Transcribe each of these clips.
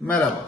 Merhaba.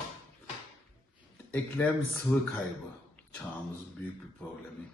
Eklem sıvı kaybı çağımızın büyük bir problemi.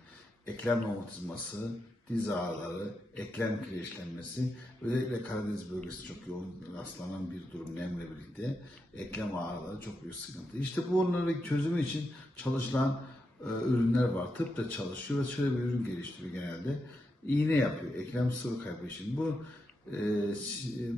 Eklem romatizması, diz ağrıları, eklem kireçlenmesi, özellikle Karadeniz bölgesi çok yoğun rastlanan bir durum nemle birlikte. Eklem ağrıları çok büyük sıkıntı. İşte bu onların çözümü için çalışılan e, ürünler var. Tıp da çalışıyor ve şöyle bir ürün geliştiriyor genelde. İğne yapıyor eklem sıvı kaybı için. Bu e,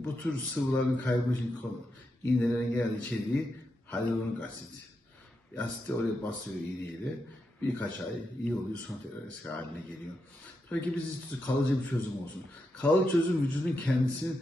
bu tür sıvıların kaybı için iğnelerin genel içeriği hyaluronik asit. Asiti oraya basıyor iğneyle. Birkaç ay iyi oluyor sonra tekrar eski haline geliyor. Tabii ki biz istiyoruz kalıcı bir çözüm olsun. Kalıcı çözüm vücudun kendisi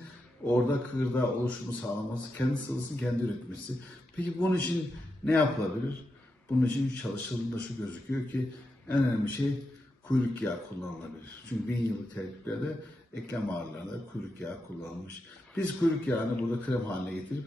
orada kırda oluşumu sağlaması, kendi sıvısını kendi üretmesi. Peki bunun için ne yapılabilir? Bunun için çalışıldığında şu gözüküyor ki en önemli şey kuyruk yağı kullanılabilir. Çünkü bin yıllık terkiplerde eklem ağrılarında kuyruk yağı kullanılmış. Biz kuyruk yağını burada krem haline getirip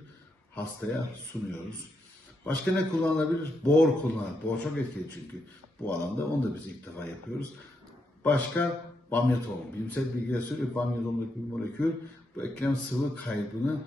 hastaya sunuyoruz. Başka ne kullanılabilir? Bor kullanılır. Bor çok etkili çünkü bu alanda. Onu da biz ilk defa yapıyoruz. Başka bamya tohumu. Bilimsel bilgiler söylüyor. Bamya tohumundaki bir molekül bu eklem sıvı kaybını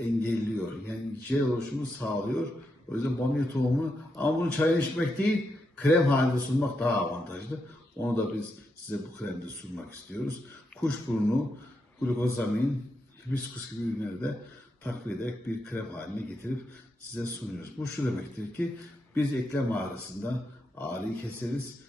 engelliyor. Yani jel oluşumu sağlıyor. O yüzden bamya tohumu ama bunu çayını içmek değil, krem halinde sunmak daha avantajlı. Onu da biz size bu kremde sunmak istiyoruz. Kuşburnu, glukozamin, hibiskus gibi ürünleri de takviye ederek bir krem haline getirip size sunuyoruz. Bu şu demektir ki biz eklem ağrısında ağrıyı keseriz.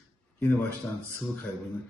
Yeni baştan sıvı kaybını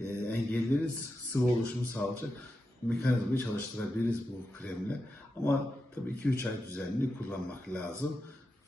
e, engelleriz. Sıvı oluşumu sağlayacak mekanizmayı çalıştırabiliriz bu kremle. Ama tabii 2-3 ay düzenli kullanmak lazım.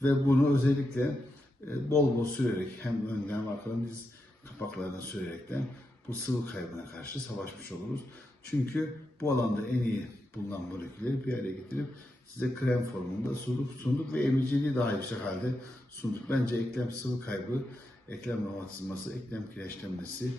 Ve bunu özellikle e, bol bol sürerek hem önden hem arkadan diz kapaklarına sürerekten bu sıvı kaybına karşı savaşmış oluruz. Çünkü bu alanda en iyi bulunan molekülleri bir araya getirip size krem formunda sunduk, sunduk ve emiciliği daha yüksek halde sunduk. Bence eklem sıvı kaybı, eklem romatizması, eklem kireçlenmesi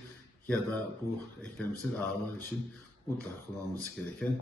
ya da bu eklemsel ağrılar için mutlaka kullanılması gereken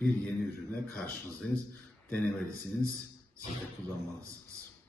bir yeni ürüne karşınızdayız. Denemelisiniz, siz de kullanmalısınız.